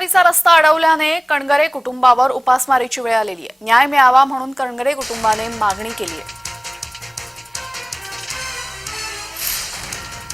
रहदारीचा रस्ता अडवल्याने कणगरे कुटुंबावर उपासमारीची वेळ आलेली आहे. न्याय मिळावा म्हणून कणगरे कुटुंबाने मागणी केली आहे.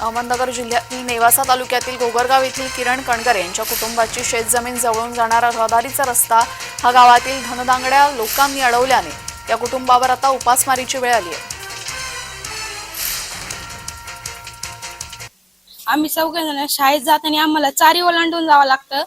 अहमदनगर जिल्ह्यातील नेवासा तालुक्यातील गोगरगाव येथील किरण कणगरे यांच्या कुटुंबाची शेतजमीन जवळून जाणारा रहदारीचा रस्ता हा गावातील धनदांगड्या लोकांनी अडवल्याने या कुटुंबावर आता उपासमारीची वेळ आली आहे. आम्ही चौघजण शाळेत जाताना आम्हाला चारी ओलांडून जावं लागतं.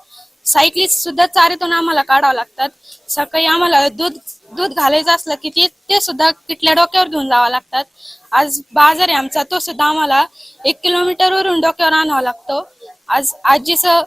सायकलीत सुद्धा चारीतून आम्हाला काढावं लागतात. सकाळी आम्हाला दूध दूध घालायचं असलं की ते ते सुद्धा किटल्या डोक्यावर घेऊन जावं लागतात. आज बाजार आहे आमचा तो सुद्धा आम्हाला एक किलोमीटरवरून डोक्यावर आणावा लागतो. आज आजीचं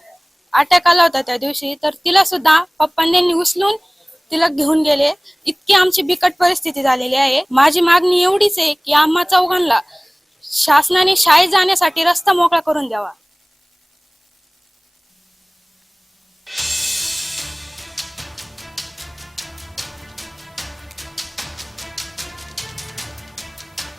अटॅक आला होता त्या दिवशी तर तिला सुद्धा पप्पांनी उचलून तिला घेऊन गेले. इतकी आमची बिकट परिस्थिती झालेली आहे. माझी मागणी एवढीच आहे की आम्हा चौघांना शासनाने शाळेत जाण्यासाठी रस्ता मोकळा करून द्यावा.